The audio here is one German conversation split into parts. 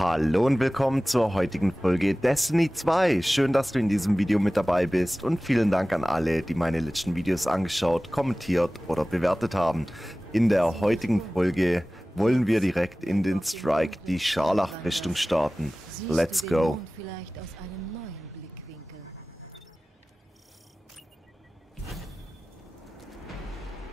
Hallo und willkommen zur heutigen Folge Destiny 2. Schön, dass du in diesem Video mit dabei bist und vielen Dank an alle, die meine letzten Videos angeschaut, kommentiert oder bewertet haben. In der heutigen Folge wollen wir direkt in den Strike, die Scharlach-Festung starten. Let's go.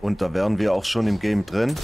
Und da wären wir auch schon im Game drin.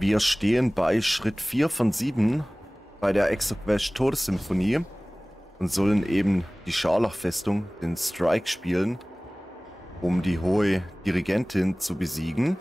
Wir stehen bei Schritt 4 von 7 bei der Exoquest Todessymphonie und sollen eben die Scharlach-Festung, den Strike spielen, um die hohe Dirigentin zu besiegen.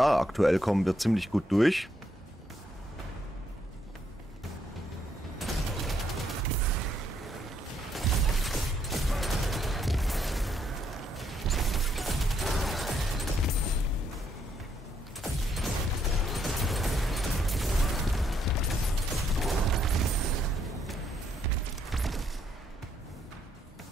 Ja, aktuell kommen wir ziemlich gut durch.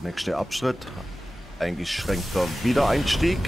nächste Abschnitt eingeschränkter Wiedereinstieg.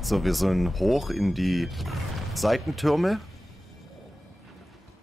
So, wir sollen hoch in die Seitentürme,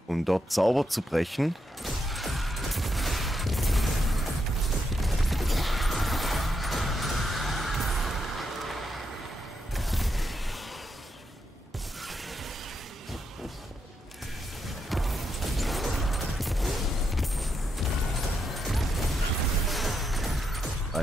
um dort Zauber zu brechen.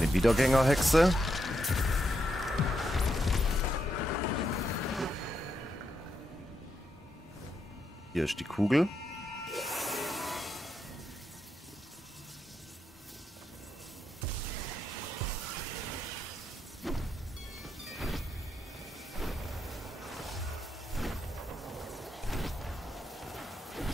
Eine Wiedergängerhexe. Hier ist die Kugel.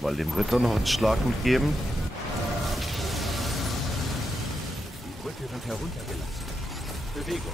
Mal dem Ritter noch einen Schlag mitgeben. Wird heruntergelassen. Bewegung.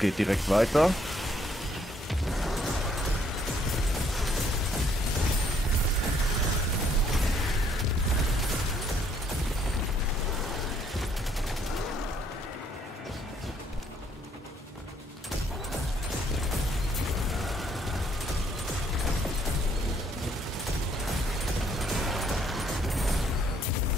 Geht direkt weiter.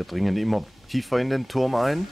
Wir dringen immer tiefer in den Turm ein.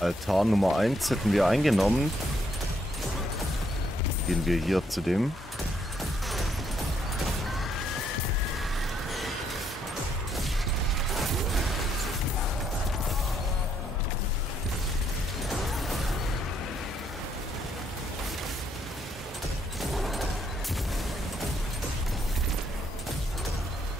Altar Nummer 1 hätten wir eingenommen. Gehen wir hier zu dem.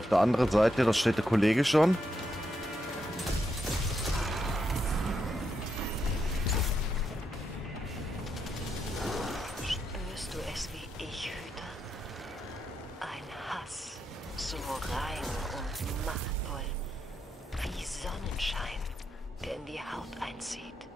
Auf der anderen Seite, da steht der Kollege schon. Spürst du es wie ich, Hüter? Ein Hass, so rein und machtvoll, wie Sonnenschein, der in die Haut einzieht.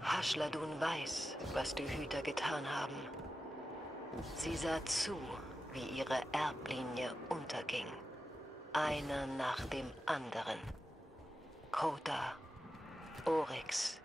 Haschladun weiß, was die Hüter getan haben. Sie sah zu, wie ihre Erblinie unterging. Einer nach dem anderen. Kota, Oryx,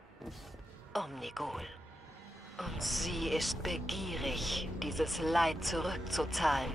Omnigol. Und sie ist begierig, dieses Leid zurückzuzahlen.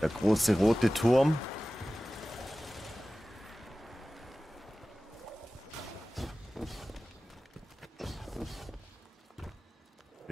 Der große rote Turm.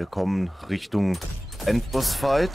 Wir kommen Richtung Endboss-Fight.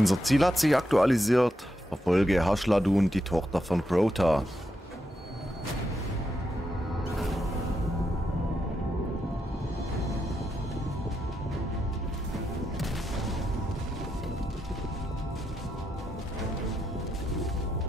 Unser Ziel hat sich aktualisiert. Verfolge Hashladun, die Tochter von Crota.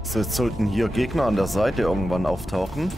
So, jetzt sollten hier Gegner an der Seite irgendwann auftauchen.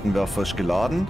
Raketenwerfer ist geladen.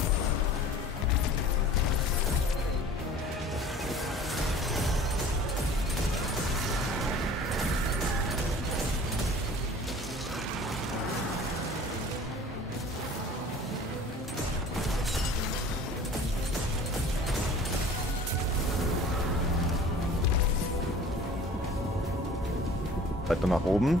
Weiter nach oben.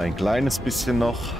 Ein kleines bisschen noch.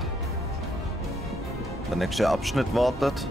Der nächste Abschnitt wartet.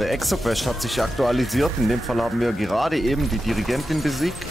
Unsere Exo-Quest hat sich aktualisiert. In dem Fall haben wir gerade eben die Dirigentin besiegt.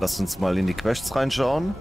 Lass uns mal in die Quests reinschauen.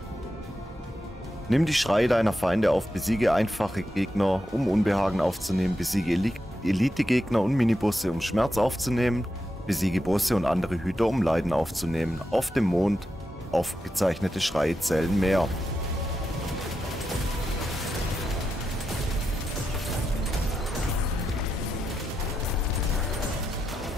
Nimm die Schreie deiner Feinde auf, besiege einfache Gegner, um Unbehagen aufzunehmen, besiege Elite-Gegner und Minibusse, um Schmerz aufzunehmen, besiege Bosse und andere Hüter, um Leiden aufzunehmen. Auf dem Mond aufgezeichnete Schreie zählen mehr.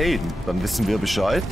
Okay, dann wissen wir Bescheid.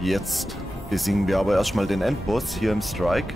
Jetzt besiegen wir aber erstmal den Endboss hier im Strike.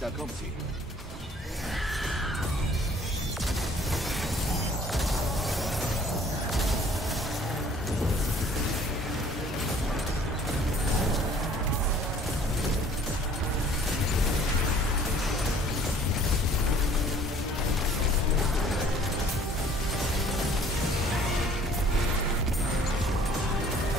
Da kommt sie.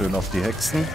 Schön auf die Hexen.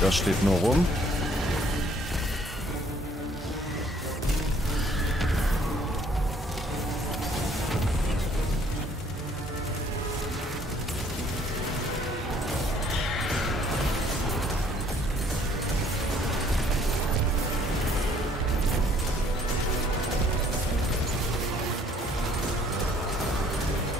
Der steht nur rum.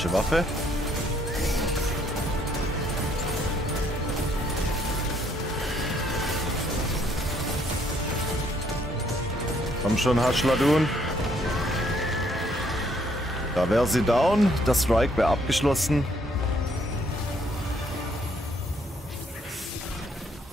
Falsche Waffe. Komm schon, Haschladun. Da wäre sie down. Das Strike wäre abgeschlossen.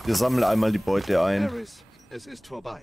Wir sammeln einmal die Beute ein. Paris, es ist vorbei.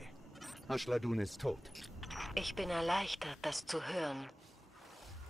Ashladun ist tot. Ich bin erleichtert, das zu hören.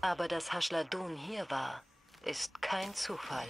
Aber dass Hashladun hier war, ist kein Zufall.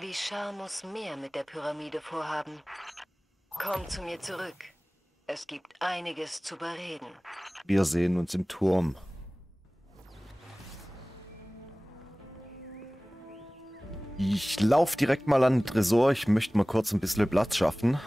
Die Schar muss mehr mit der Pyramide vorhaben. Komm zu mir zurück. Es gibt einiges zu bereden. Wir sehen uns im Turm. Ich laufe direkt mal an den Tresor. Ich möchte mal kurz ein bisschen Platz schaffen.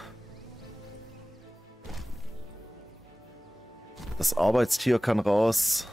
Das Arbeitstier kann raus.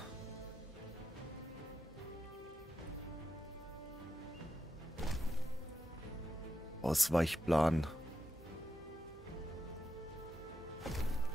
Ausweichplan.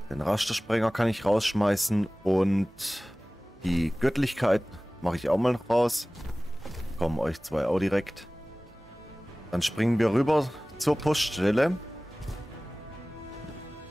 Den Rastersprenger kann ich rausschmeißen und die Göttlichkeit mache ich auch mal noch raus. Kommen euch zwei auch direkt. Dann springen wir rüber zur Poststelle.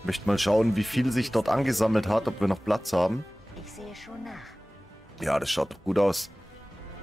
Möchte mal schauen, wie viel sich dort angesammelt hat, ob wir noch Platz haben. Ich sehe schon nach. Ja, das schaut doch gut aus.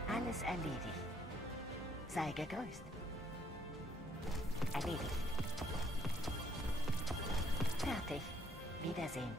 Alles erledigt. Sei gegrüßt. Erledigt. Fertig. Wiedersehen.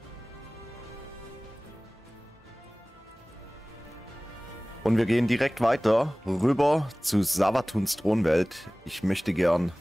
Und wir gehen direkt weiter rüber zu Savatuns Thronwelt. Ich möchte gern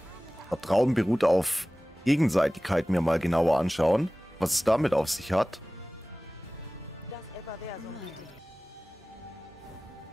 Vertrauen beruht auf Gegenseitigkeit mir mal genauer anschauen, was es damit auf sich hat.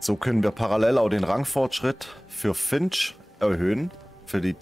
So können wir parallel auch den Rangfortschritt für Finch erhöhen. Für die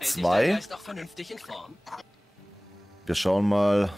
2. vernünftig in Form. Wir schauen mal,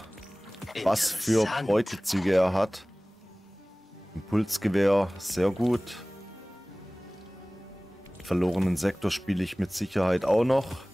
was für. Beutezüge er hat. Impulsgewehr, sehr gut. Verlorenen Sektor spiele ich mit Sicherheit auch noch.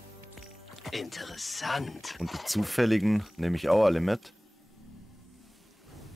Interessant. Und die zufälligen nehme ich auch alle mit.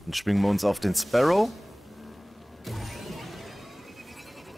Dann schwingen wir uns auf den Sparrow.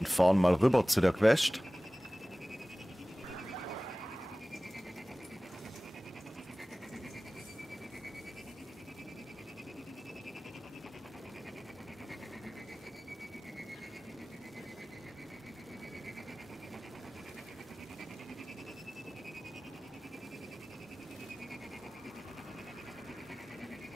Und fahren mal rüber zu der Quest.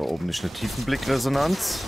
Da oben ist eine Tiefenblickresonanz.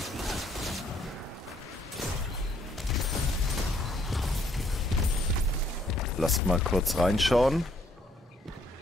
Lasst mal kurz reinschauen.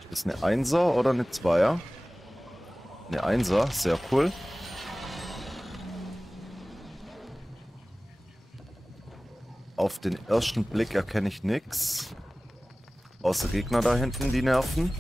Ist eine Einser oder eine Zweier? Eine Einser, sehr cool. Auf den ersten Blick erkenne ich nichts. Außer Gegner da hinten, die nerven.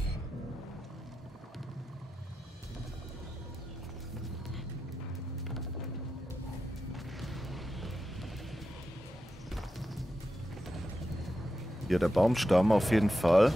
Hier der Baumstamm auf jeden Fall.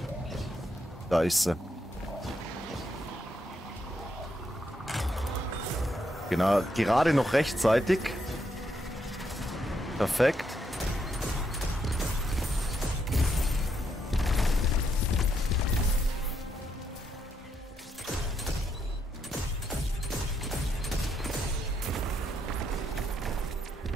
Da ist sie. Genau, gerade noch rechtzeitig. Perfekt.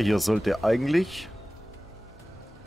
Hier sollte eigentlich...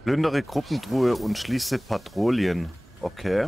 Plündere Gruppentruhe und schließe Patrouillen. Okay.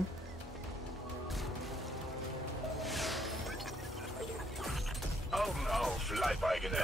Augen auf, Leibeigene.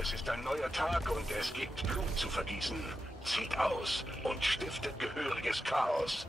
Es ist ein neuer Tag und es gibt Blut zu vergießen. Zieht aus und stiftet gehöriges Chaos.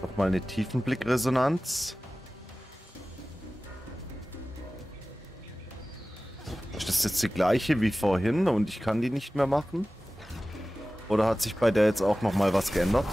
Nochmal eine Tiefenblickresonanz. Jetzt die gleiche wie vorhin und ich kann die nicht mehr machen? Oder hat sich bei der jetzt auch nochmal was geändert?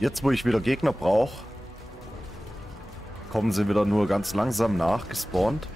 Jetzt, wo ich wieder Gegner brauche, kommen sie wieder nur ganz langsam nachgespawnt.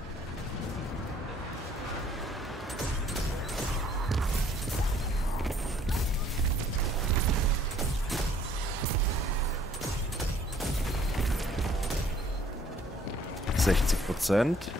Prozent.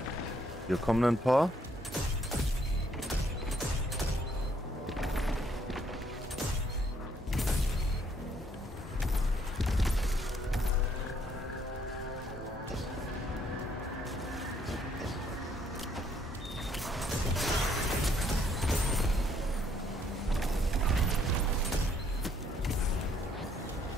Hier kommen ein paar.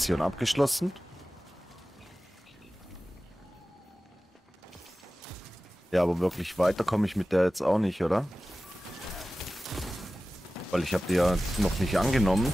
Mission abgeschlossen. Ja, aber wirklich weiter komme ich mit der jetzt auch nicht, oder? Weil ich habe die ja noch nicht angenommen.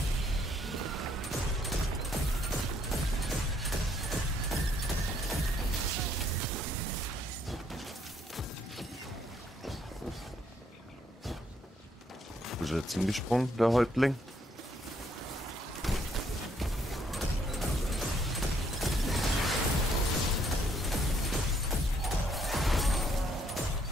Ist jetzt hingesprungen, der Häuptling?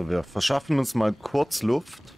So, wir verschaffen uns mal kurz Luft.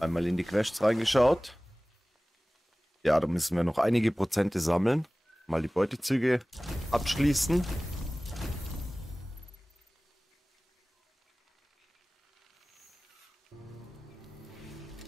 Einmal in die Quests reingeschaut. Ja, da müssen wir noch einige Prozente sammeln. Mal die Beutezüge abschließen.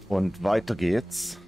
Und weiter geht's.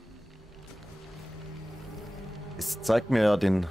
Es zeigt mir ja den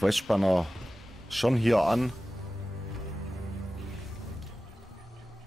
Quest-Banner schon hier an.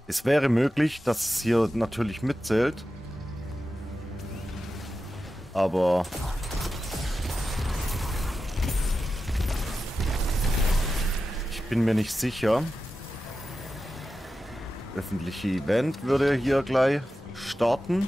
Es wäre möglich, dass es hier natürlich mitzählt. Aber... Ich bin mir nicht sicher. Öffentliche Event würde hier gleich starten.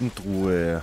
Gruppentruhe.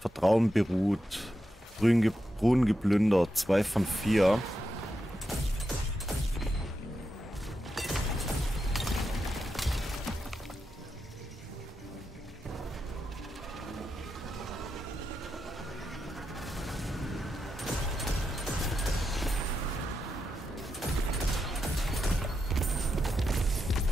Vertrauen beruht. Brunnen geplündert. Zwei von vier.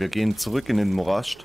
Wir gehen zurück in den Morast.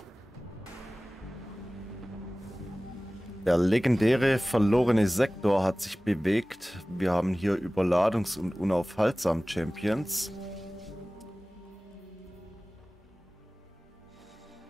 Der legendäre verlorene Sektor hat sich bewegt. Wir haben hier Überladungs- und Unaufhaltsam-Champions.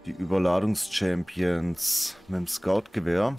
Die Überladungs-Champions mit dem Scout-Gewehr.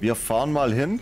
Wir fahren mal hin.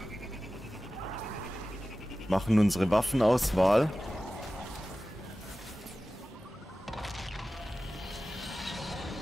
Machen unsere Waffenauswahl.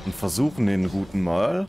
Und versuchen den guten mal.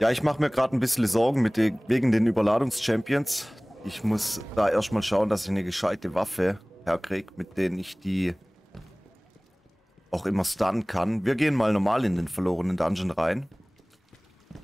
Ja, ich mache mir gerade ein bisschen Sorgen mit den, wegen den Überladungs-Champions. Ich muss da erstmal schauen, dass ich eine gescheite Waffe herkriege, mit denen ich die auch immer stunnen kann. Wir gehen mal normal in den verlorenen Dungeon rein.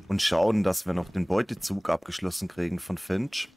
Und schauen, dass wir noch den Beutezug abgeschlossen kriegen von Finch.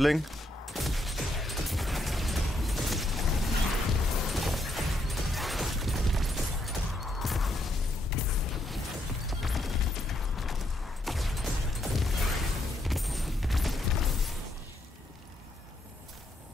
Häuptling.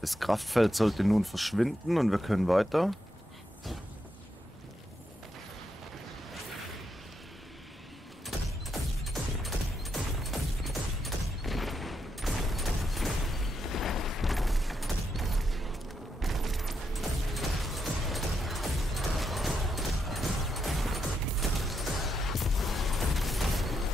Das Kraftfeld sollte nun verschwinden und wir können weiter.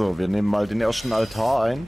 So, wir nehmen mal den ersten Altar ein.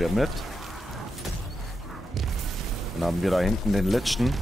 Wir mit. Dann haben wir da hinten den letzten.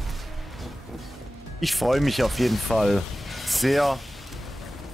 Ich freue mich auf jeden Fall sehr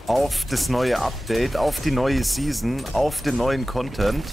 auf das neue Update, auf die neue Season, auf den neuen Content.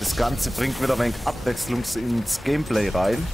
Das Ganze bringt wieder ein wenig Abwechslung ins Gameplay rein.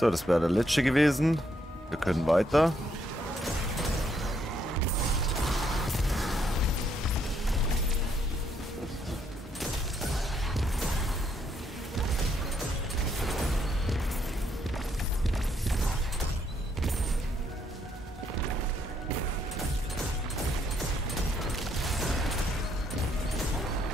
So, das wäre der letzte gewesen. Wir können weiter.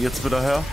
Jetzt wieder her.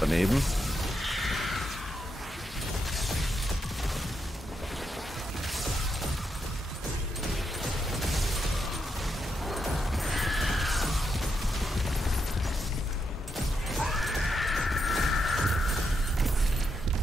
Daneben.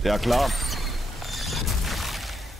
Ja klar.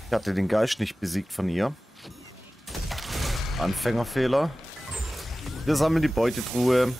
Ich hatte den Geist nicht besiegt von ihr. Anfängerfehler. Wir sammeln die Beutetruhe.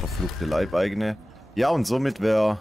Verfluchte Leibeigene. Ja, und somit wäre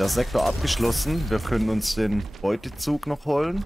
der Sektor abgeschlossen. Wir können uns den Beutezug noch holen.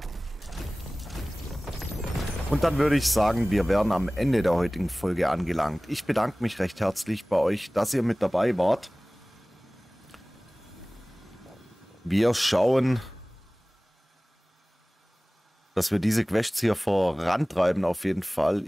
Und dann würde ich sagen, wir wären am Ende der heutigen Folge angelangt. Ich bedanke mich recht herzlich bei euch, dass ihr mit dabei wart. Wir schauen, dass wir diese Quests hier vorantreiben auf jeden Fall.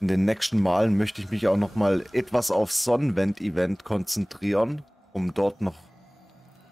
In den nächsten Malen möchte ich mich auch noch mal etwas auf Sonnenwend-Event konzentrieren, um dort noch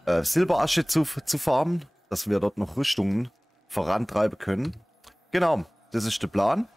äh, Silberasche zu, zu farmen, dass wir dort noch Rüstungen vorantreiben können. Genau, das ist der Plan.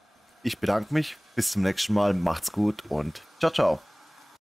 Ich bedanke mich, bis zum nächsten Mal, macht's gut und ciao, ciao.